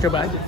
Coba aja.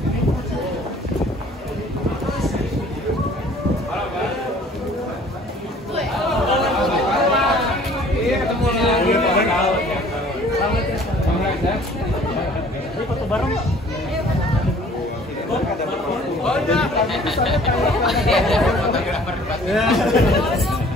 Foto bareng?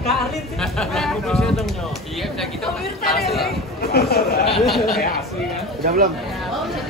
Kak Arin. Iya, bisa gitu. Udah belum?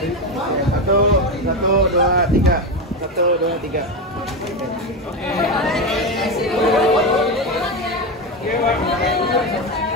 Satu, satu, dua, tiga. Satu, dua, tiga.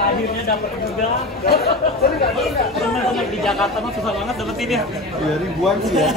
Akhirnya dapat juga. Di Jakarta mah susah banget dapetin ya. Ya ribuan sih ya.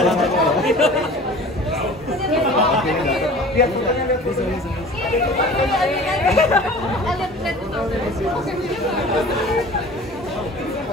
Lihat fotonya lihat fotonya.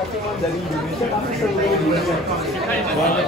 Dari Indonesia tapi seluruh dunia. Banyak banget.